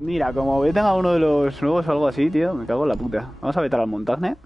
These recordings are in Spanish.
Mira, como veten a uno de los nuevos o algo así, tío, me cago en la puta. Vamos a vetar al montaje.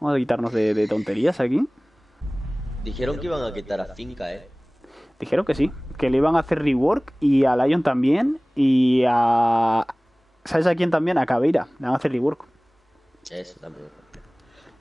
Vamos a quitarnos de, de tonterías aquí. Dijeron que iban a quitar a Finca, eh. Dijeron que sí, que le iban a hacer rework y a Lion también y a... ¿Sabes a quién también? A Caveira, le van a hacer rework. Eso también.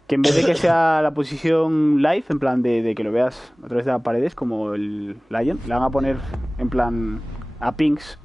Que en vez de que sea la posición live, en plan de, de que lo veas a través de las paredes como el Lion, le van a poner en plan a pings.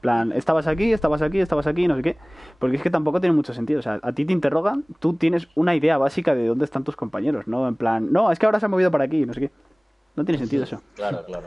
En plan, estabas aquí, estabas aquí, estabas aquí, no sé qué. Porque es que tampoco tiene mucho sentido. O sea, a ti te interrogan, tú tienes una idea básica de dónde están tus compañeros, ¿no? En plan, no, es que ahora se ha movido para aquí, no sé qué. No tiene sentido eso. Claro, claro.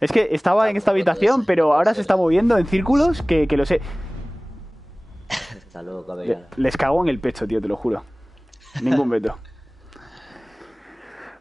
Es que estaba en esta habitación, pero ahora se está moviendo en círculos que, que lo sé. Le- les cago en el pecho, tío, te lo juro. Ningún veto.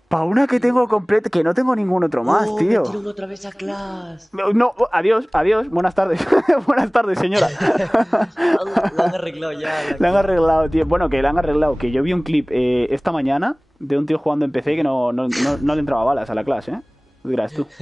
Pa' una que tengo completa, que no tengo ningún otro más, Oh, tío. metieron otra vez a Clash. No, adiós, adiós, buenas tardes. buenas tardes, señora. La han arreglado ya. la- La han arreglado, tío. Bueno, que la han arreglado. Que yo vi un clip eh, esta mañana de un tío jugando en PC que no, no, no, no le entraba balas a la clase, ¿eh? Dirás tú.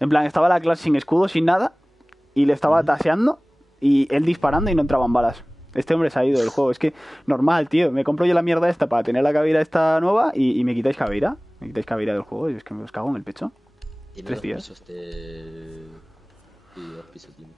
En plan, estaba la clase sin escudo, sin nada, y le estaba taseando, y él disparando y no entraban balas. Este hombre se ha ido del juego. Es que, normal, tío. Me compro yo la mierda esta para tener la caveira esta nueva y, y me quitáis caveira. Me quitáis caveira del juego y es que me os cago en el pecho. Tiene Tres días. pisos de... Sí, dos pisos tiene.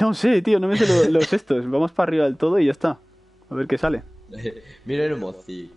No sé, tío, no me sé lo- los estos. Vamos para arriba del todo y ya está. A ver qué sale. Mira el Mozi.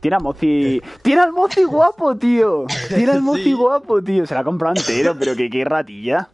Tiene al Mozi. ¡Tiene al Mozi guapo, tío! Tiene al Mozi Sí. guapo, tío. Se la ha comprado entero, pero que qué ratilla.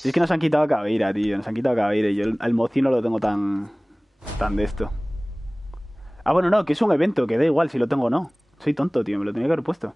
Si es que nos han quitado Cabeira, tío. Nos han quitado Cabeira y yo el- al Mozi no lo tengo tan. tan de esto. Ah, bueno, no, que es un evento, que da igual si lo tengo o no. Soy tonto, tío, me lo tenía que haber puesto.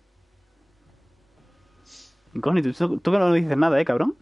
Incógnito, tú, tú que no dices nada, eh, cabrón.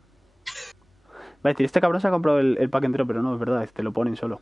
Va a decir, este cabrón se ha comprado el, el pack entero, pero no, es verdad, este lo ponen solo.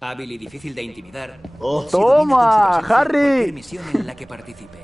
Hábil y difícil de intimidar. Oh, ¡Toma, Harry! cualquier misión en la que participe.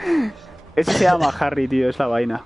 Ese se llama Harry, tío, es la vaina.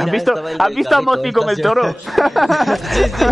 Mira, ¿Has visto, ¿has visto a Mozi con el toro? estación. sí, sí.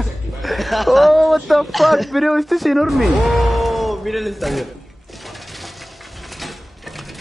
¡Oh, what the fuck, bro! Este es enorme. Oh, mira el estadio.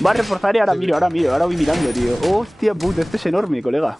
Va a reforzar y ahora miro, ahora miro, ahora voy mirando, tío. Hostia puta, este es enorme, colega.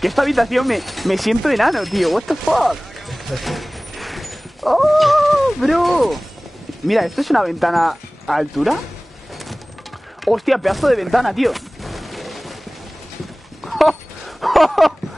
Que esta habitación me, me siento enano, tío. What the fuck. ¡Oh, bro! Mira, ¿esto es una ventana a altura? Hostia, pedazo de ventana, tío.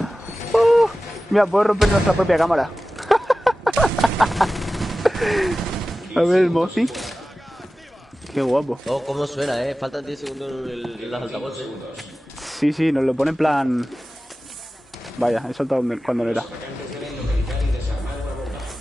Oh, Mira, puedo romper nuestra propia cámara. A ver el Mozi. Qué guapo. Oh, cómo suena, eh. Faltan 10 segundos en, las altavoces. Sí, sí, nos lo pone en plan. Vaya, he saltado cuando no era.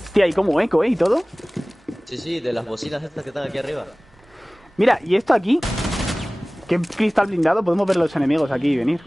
Hostia, y como eco, ¿eh? Y todo. Sí, sí, de las bocinas estas que están aquí arriba. Mira, y esto aquí. ¿Qué cristal blindado? Podemos ver los enemigos aquí y venir.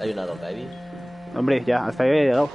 Hay una doca ahí. Hombre, ya, hasta ahí había llegado.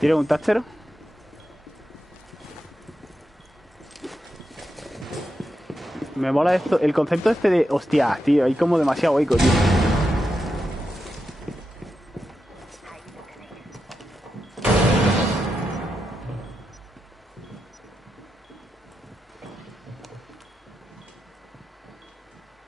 ¿Tiene un tachero? Me mola esto, el concepto este de. Hostia, tío, hay como demasiado eco, tío.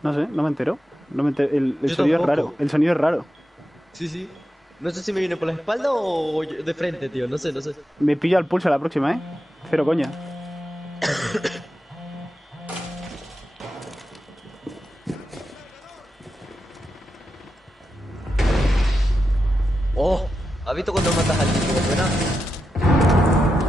No sé, no me entero. No me entero. El, el sonido es raro. El sonido es raro. Sí, sí. No sé si me viene por la espalda o de frente, tío. No sé, no sé. Me pillo al pulso la próxima, ¿eh? Cero coña. Oh, ¿has visto cuando matas a alguien cómo suena?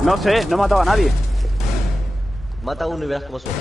No sé, no he matado a nadie. Mata a uno y verás cómo suena.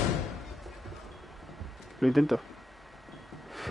Lo intento.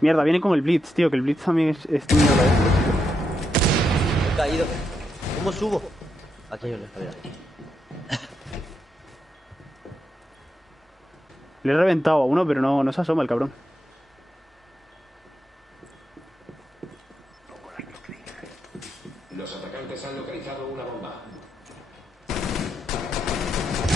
Mierda, viene con el Blitz, tío, que el Blitz también es, es mierda. ¿eh? He caído. ¿Cómo subo? Aquí hay una escalera. Le he reventado a uno, pero no, no se asoma el cabrón. Los atacantes han localizado una bomba.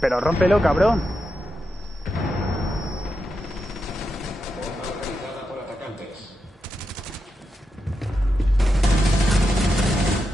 Pero rómpelo, cabrón.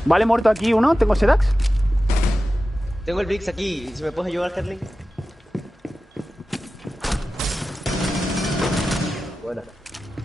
Vale, muerto aquí uno. Tengo Sedax. Tengo el Blix aquí. ¿Se me puedes ayudar, Harley? Buena.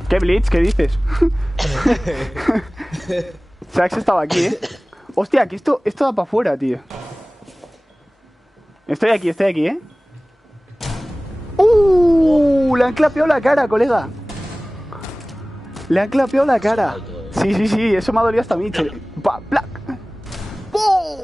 ¿Qué Blitz? ¿Qué dices? Sedax estaba aquí, eh. Hostia, que esto, esto da para afuera, tío. Estoy aquí, estoy aquí, eh. ¡Uh! Le han clapeado la cara, colega. Le han clapeado la cara. Sí, sí, sí, eso me ha dolido hasta a mí. Pa, plac. ¡Oh!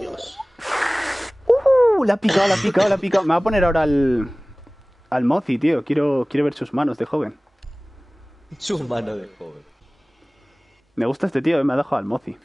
Dios. ¡Uh! La ha picado, la ha picado, la ha picado. Me va a poner ahora al. Al Mozi, tío. Quiero, quiero ver sus manos de joven. Su mano de joven. Me gusta este tío, ¿eh? me ha dejado al Mozi.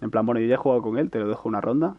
En plan, bueno, yo ya he jugado con él, te lo dejo una ronda.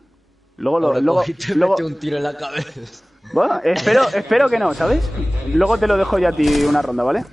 Luego lo. Ahora Luego, te luego- mete un tiro en la cabeza. Bueno, espero, espero que no, ¿sabes? Luego te lo dejo ya a ti una ronda. Vale.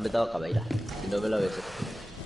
Han vetado a Cabeira. Si no me lo ves.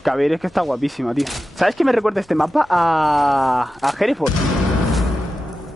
Caber es que está guapísima, tío. ¿Sabes qué me recuerda este mapa? A. a Hereford.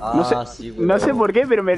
Ah, No sé, sí, no sé por qué, pero me,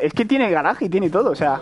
Es que tiene garaje y tiene todo, o sea.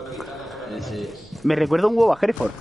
Sí, sí. Me recuerda un huevo a Hereford.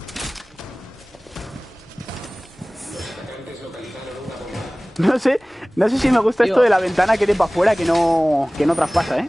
No sé, no sé si me gusta esto de la ventana que de para afuera que no, que no traspasa, ¿eh?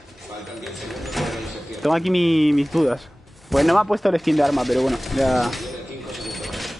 Tengo aquí mi- mis dudas. Pues no me ha puesto el skin de arma, pero bueno, ya...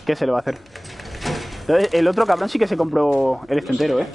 ¿Qué se le va a hacer? Entonces, el otro cabrón sí que se compró el este entero, ¿eh?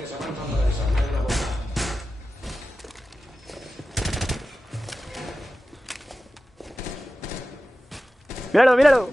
¡Míralo, míralo!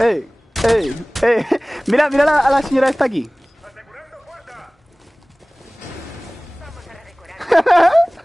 ¡Ey! ¡Ey! ¡Ey! Mira, mira a la, a la señora esta aquí.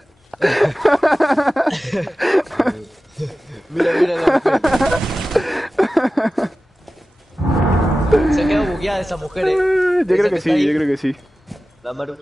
Mira, mira la mujer. Se quedado bugueada esa mujer, eh. Yo Esa creo que sí, ahí. yo creo que sí. La Maru.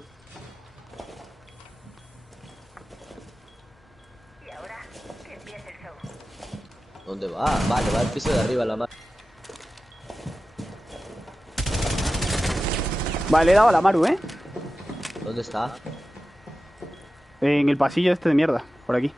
¿Dónde va? Vale, va al piso de arriba la Maru. Vale, le he dado a la Maru, ¿eh? ¿Dónde está? En el pasillo este de mierda, por aquí.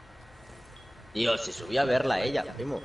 Dios, si subí a verla ella, primo.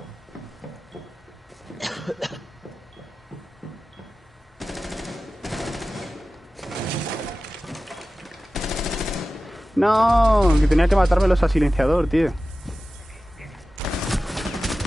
No, que tenía que matármelos a silenciador, tío.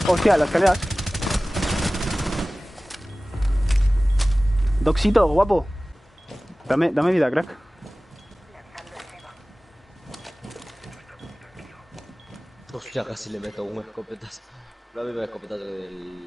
Hostia, las escaleras. Doxito, guapo. Dame, dame vida, crack. Hostia, casi le meto un escopetazo. No me escopetazo del...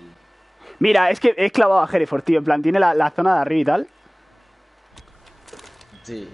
Mira, es que he clavado a Hereford, tío. En plan, tiene la, la zona de arriba y tal. Sí.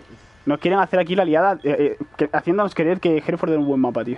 Nos quieren hacer aquí la liada, eh, eh, que- haciéndonos creer que Hereford es un buen mapa, tío.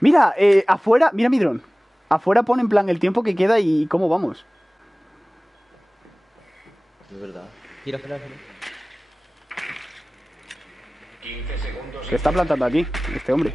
Mira, eh, afuera, mira mi dron. Afuera pone en plan el tiempo que queda y cómo vamos. Es verdad. Gira, gira, gira. 15 segundos. Que está plantando aquí, este hombre.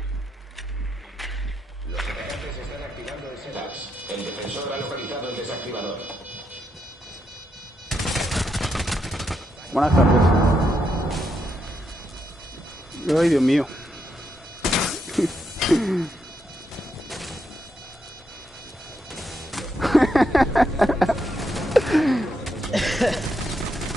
Buenas tardes. Ay, Dios mío.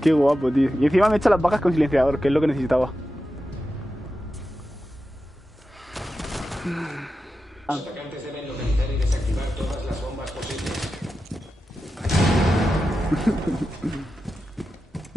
Qué guapo, tío. Y encima me echa las bajas con silenciador, que es lo que necesitaba.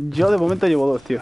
Yo de momento llevo dos, tío.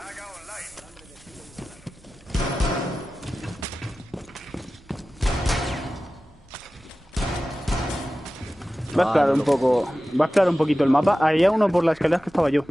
Va a explorar un poco. Va a explorar un poquito el mapa. Había uno por las escaleras que estaba yo.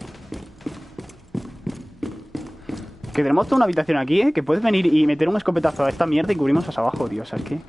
Que tenemos toda una habitación aquí, ¿eh? Que puedes venir y meter un escopetazo a esta mierda y cubrimos hacia abajo, tío. ¿Sabes qué?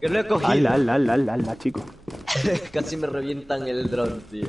Que lo he cogido. Ala, ala, ala, ala, chico. Casi me revientan el dron, tío.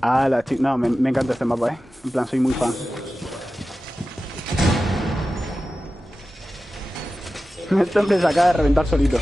Ala, chico. No, me, encanta este mapa, ¿eh? En plan, soy muy fan. Se acaba de reventar solito.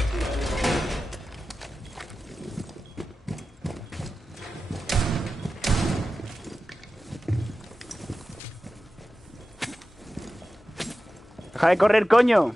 Deja de correr, coño.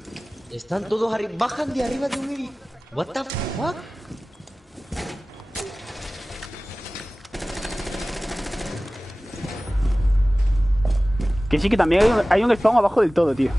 Están todos arriba. Bajan de arriba de un. What the fuck? Que sí, que también hay un, hay spawn abajo del todo, tío.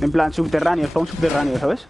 En plan, subterráneo, spawn subterráneo, ¿sabes?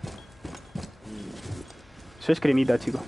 Eso es cremita, chico.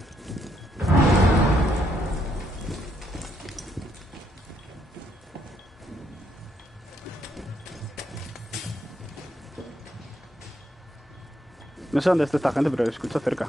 No sé dónde está esta gente, pero lo escucho cerca.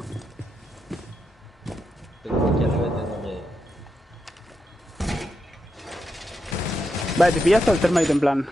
Tengo aquí arriba tengo miedo. Vale, te pillas todo el termite en plan.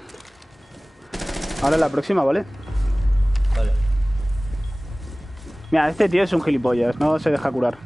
Ahora la próxima, ¿vale? Vale. Mira, este tío es un gilipollas, no se deja curar.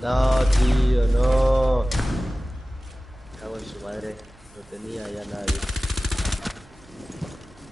No, tío, no. Me cago en su madre. No tenía ya nadie.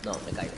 No, me caigo.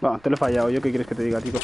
Bueno, te lo he fallado, ¿yo qué quieres que te diga, chico?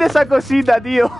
Mira esa cosita, tío.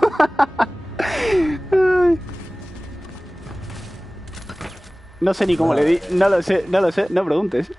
No sé ni cómo le di. No lo sé, no lo sé, no preguntes.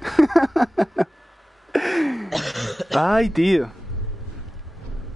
Ay, tío.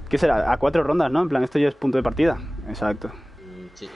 ¿Qué será? A cuatro rondas, ¿no? En plan, esto ya es punto de partida. Exacto. Mm, sí.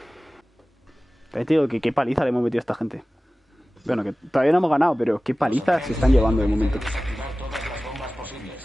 Te digo que qué paliza le hemos metido a esta gente. Bueno, que todavía no hemos ganado, pero qué paliza se están llevando de momento. Desactivar todas las bombas posibles.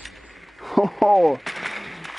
Oh, oh,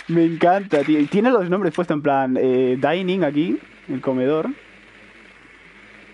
me encanta, tío. Tiene los nombres puestos en plan eh, Dining aquí, el comedor.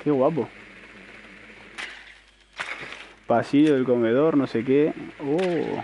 Qué guapo. Pasillo del comedor, no sé qué. Oh.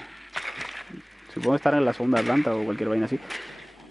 Supongo estar en la segunda planta o cualquier vaina así.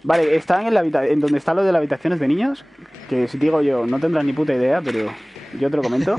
Vale, están en, la en donde está lo de las habitaciones de niños. Que si digo yo, no tendrás ni puta idea, pero yo te lo comento.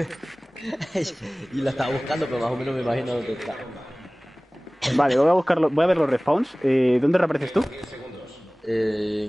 y la estaba buscando, pero más o menos me imagino dónde está. Vale, voy a buscarlo, voy a ver los respawns. Eh, ¿Dónde reapareces tú? Eh,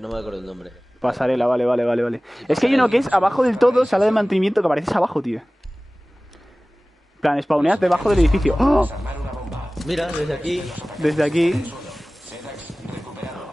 no me acuerdo el nombre. Pasarela, vale, vale, vale, vale. Es que hay uno que es abajo del todo, sala de mantenimiento, que apareces abajo, tío. Plan, spawneas debajo del edificio. ¡Oh! Mira, desde aquí. Desde aquí.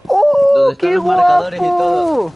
¡Oh! ¡Qué guapo!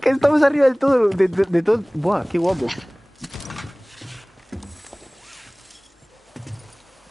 Que estamos arriba del todo, de, de- de todo. ¡Buah, qué guapo!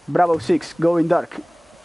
Bravo 6, going dark.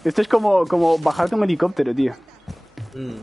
Esto es como, como bajarte un helicóptero, tío. Mm.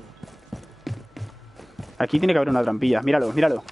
Aquí tiene que haber una trampilla. Míralo, míralo.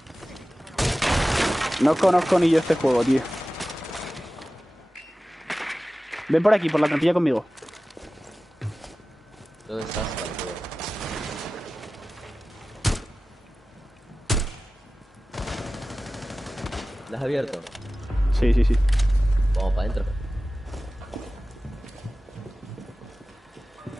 No conozco ni yo este juego, tío. Ven por aquí, por la trampilla conmigo. ¿Dónde estás? ¿La has abierto? Sí, sí, sí. Vamos para adentro.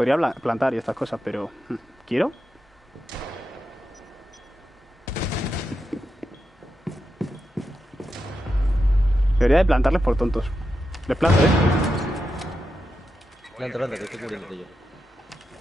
Podría plantar y estas cosas, pero... hmm, ¿Quiero? Debería de plantarles por tontos. Les planto, ¿eh? Planta, planta, que estoy cubriéndote yo.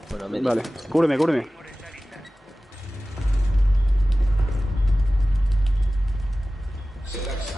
Bueno, a medio. Vale, cúbreme, cúbreme.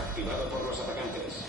Activado por los atacantes.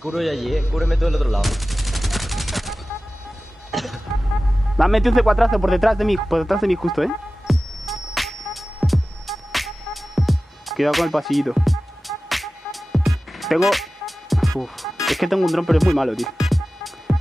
Cubro yo allí, eh. Cúbreme tú del otro lado. Me han metido un C4 por detrás de mí, por detrás de mí justo, ¿eh? Cuidado con el pasillito. Tengo... Es que tengo un dron, pero es muy malo, tío.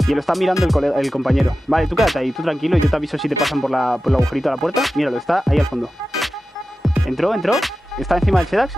Y lo está mirando el, compañero. Vale, tú quédate ahí, tú tranquilo, yo te aviso si te pasan por, la, por el agujerito de la puerta. Míralo, está ahí al fondo. Entró, entró. Está encima del Sedax.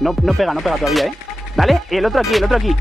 No, no pega, no pega todavía, ¿eh? Dale, el otro aquí, el otro aquí.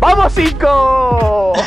¡Vamos, cinco!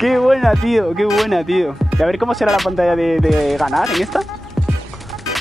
¡Qué buena, tío! ¡Qué buena, tío! Y a ver cómo será la pantalla de, de ganar en esta.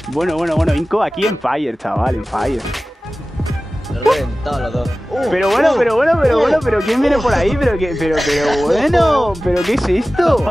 Bueno, bueno, bueno, Inco aquí en Fire, chaval, en Fire. Los dos. Uh, Pero bueno, pero bueno, pero bueno, pero ¿quién viene por ahí? Pero qué, pero, pero bueno, pero ¿qué es esto?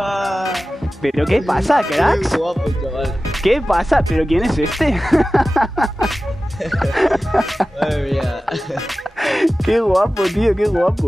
¿Pero qué pasa, cracks? Qué guapo, chaval. ¿Qué pasa? ¿Pero quién es este? Qué guapo, tío, qué guapo.